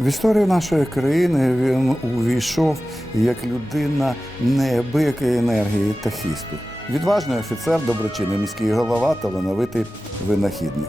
В історію нашої країни він увійшов як людина неабиякої енергії та хисту. Відважний офіцер, доброчинний міський голова, талановитий винахідник.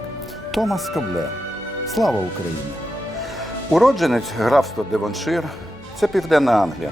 Томас Кабле. Слава Україні! Уродженець графства Девоншир це Південна Англія.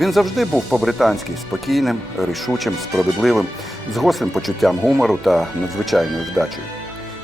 Він завжди був по-британськи спокійним, рішучим, справедливим, з гострим почуттям гумору та надзвичайною вдачею.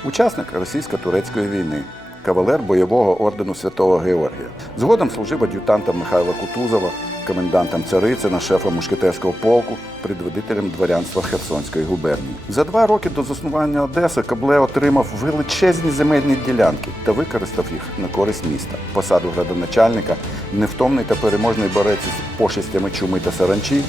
Учасник російсько-турецької війни, кавалер бойового ордену Святого Георгія. Згодом служив ад'ютантом Михайла Кутузова, комендантом Царицина, шефом мушкетерського полку, предводителем дворянства Херсонської губернії. За два роки до заснування Одеси Кабле отримав величезні земельні ділянки та використав їх на користь міста. Посаду градоначальника, невтомний та переможний борець з пошестями чуми та саранчі,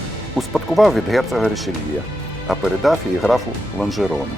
успадкував від герцога Рішельє, а передав її графу Ланжерону.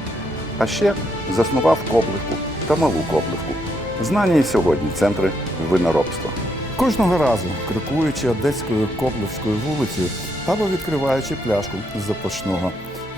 А ще заснував Коблевку та Малу Коблевку. Знані і сьогодні центри виноробства. Кожного разу, крокуючи Одеською Коблевською вулицею або відкриваючи пляшку з запашного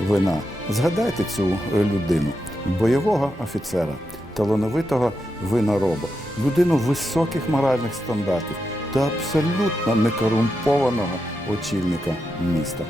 вина, згадайте цю людину, бойового офіцера, талановитого винороба, людину високих моральних стандартів та абсолютно некорумпованого очільника міста.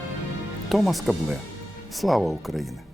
Томас Кабле. Слава Україні!